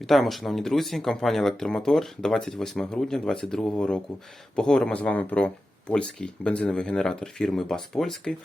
Вітаємо, шановні друзі! Компанія Електромотор 28 грудня 2022 року. Поговоримо з вами про польський бензиновий генератор фірми БАС Польський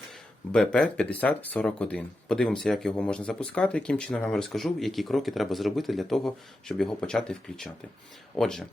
BP5041. Подивимося, як його можна запускати, яким чином я вам розкажу, які кроки треба зробити для того, щоб його почати включати. Отже,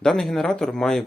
даний генератор має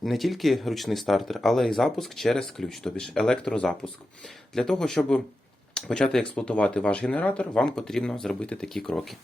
не тільки ручний стартер, але й запуск через ключ, тобі електрозапуск. Для того, щоб почати експлуатувати ваш генератор, вам потрібно зробити такі кроки.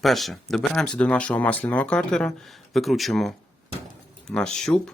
Перше, добираємося до нашого масляного картера, викручуємо наш щуп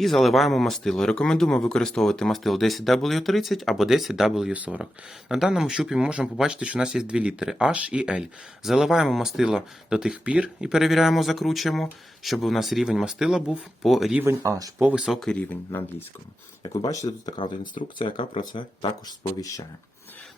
і заливаємо мастило. Рекомендуємо використовувати мастило 10W30 або 10W40. На даному щупі ми можемо побачити, що у нас є дві літери H і L. Заливаємо мастило до тих пір і перевіряємо, закручуємо, щоб у нас рівень мастила був по рівень H, по високий рівень на англійському. Як ви бачите, тут така інструкція, яка про це також сповіщає.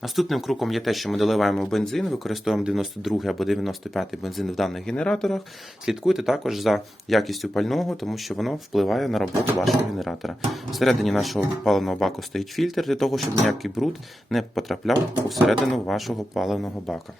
Наступним кроком є те, що ми доливаємо бензин, використовуємо 92 або 95 бензин в даних генераторах. Слідкуйте також за якістю пального, тому що воно впливає на роботу вашого генератора. Всередині нашого паливного баку стоїть фільтр для того, щоб ніякий бруд не потрапляв всередину вашого паливного бака.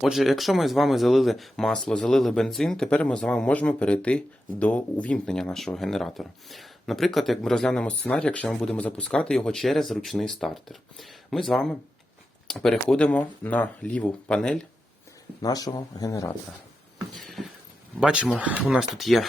Отже, якщо ми з вами залили масло, залили бензин, тепер ми з вами можемо перейти до увімкнення нашого генератора. Наприклад, як ми розглянемо сценарій, якщо ми будемо запускати його через ручний стартер. Ми з вами переходимо на ліву панель нашого генератора. Бачимо, у нас тут є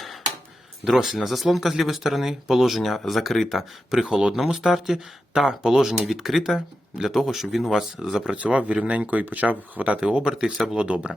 дросельна заслонка з лівої сторони, положення закрита при холодному старті, та положення відкрите для того, щоб він у вас запрацював рівненько і почав хватати оберти, і все було добре.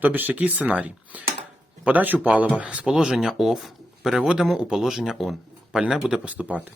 Тобі ж який сценарій? Подачу палива з положення OFF переводимо у положення ON. Пальне буде поступати.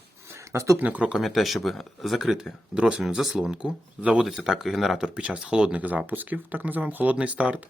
Наступним кроком є те, щоб закрити дросельну заслонку. Заводиться так генератор під час холодних запусків, так називаємо холодний старт.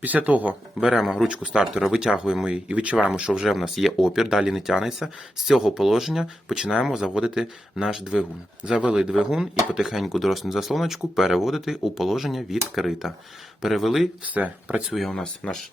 Після того беремо ручку стартера, витягуємо її і відчуваємо, що вже в нас є опір, далі не тянеться. З цього положення починаємо заводити наш двигун. Завели двигун і потихеньку дросельну заслоночку переводити у положення відкрита. Перевели, все, працює у нас наш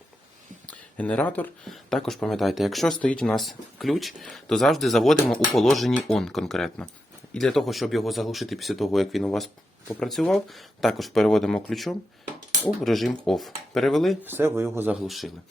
генератор. Також пам'ятайте, якщо стоїть у нас ключ, то завжди заводимо у положенні ON конкретно. І для того, щоб його заглушити після того, як він у вас попрацював, також переводимо ключом у режим OFF. Перевели, все, ви його заглушили.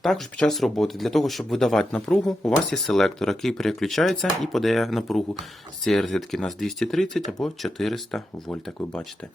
Також під час роботи, для того, щоб видавати напругу, у вас є селектор, який переключається і подає напругу з цієї розетки у нас 230 або 400 вольт, як ви бачите.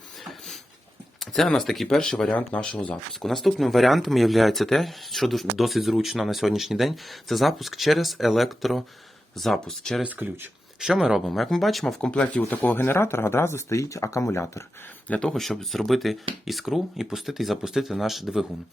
Це у нас такий перший варіант нашого запуску. Наступним варіантом є те, що досить зручно на сьогоднішній день, це запуск через електрозапуск, через ключ. Що ми робимо? Як ми бачимо, в комплекті у такого генератора одразу стоїть акумулятор для того, щоб зробити іскру і пустити і запустити наш двигун.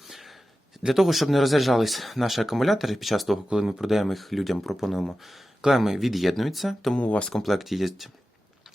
Для того, щоб не розряджались наші акумулятори під час того, коли ми продаємо їх людям, пропонуємо, клеми від'єднуються, тому у вас в комплекті є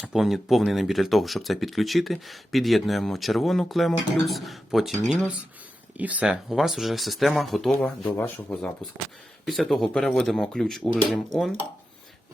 повні, повний набір для того, щоб це підключити. Під'єднуємо червону клему плюс, потім мінус. І все, у вас вже система готова до вашого запуску. Після того переводимо ключ у режим ON.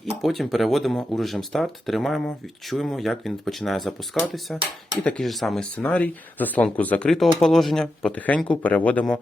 І потім переводимо у режим старт, тримаємо, відчуємо, як він починає запускатися. І такий же самий сценарій, заслонку закритого положення потихеньку переводимо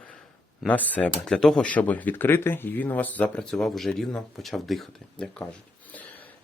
на себе, для того, щоб відкрити, і він у вас запрацював вже рівно, почав дихати, як кажуть.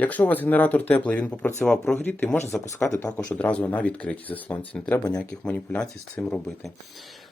Якщо у вас генератор теплий, він попрацював прогрітий, можна запускати також одразу на відкритій заслонці. Не треба ніяких маніпуляцій з цим робити.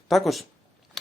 Також,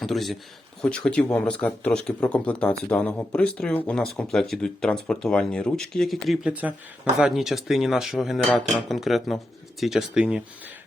друзі, хоч хотів би вам розказати трошки про комплектацію даного пристрою. У нас в комплекті йдуть транспортувальні ручки, які кріпляться на задній частині нашого генератора, конкретно в цій частині.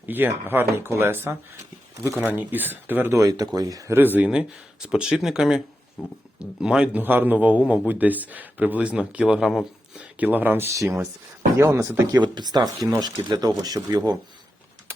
Є гарні колеса, виконані із твердої такої резини з подшипниками. Мають гарну вагу, мабуть, десь приблизно кілограм, кілограм з чимось. Є у нас такі от підставки ножки для того, щоб його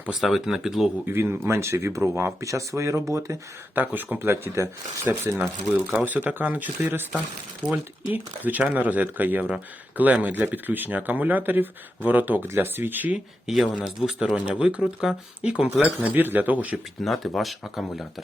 поставити на підлогу, і він менше вібрував під час своєї роботи. Також в комплекті йде степсельна вилка, ось така на 400 вольт, і звичайна розетка євро. Клеми для підключення акумуляторів, вороток для свічі, є у нас двостороння викрутка і комплект набір для того, щоб під'єднати ваш акумулятор.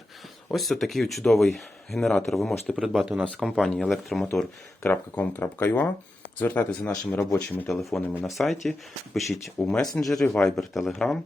Ось такий чудовий генератор ви можете придбати у нас в компанії electromotor.com.ua. Звертайтеся нашими робочими телефонами на сайті, пишіть у месенджери, Viber, Telegram.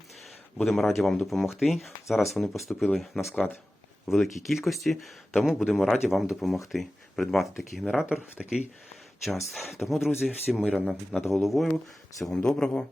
Будемо раді вам допомогти. Зараз вони поступили на склад в великій кількості, тому будемо раді вам допомогти придбати такий генератор в такий час. Тому, друзі, всім мира над головою. Всього доброго.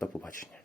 До побачення.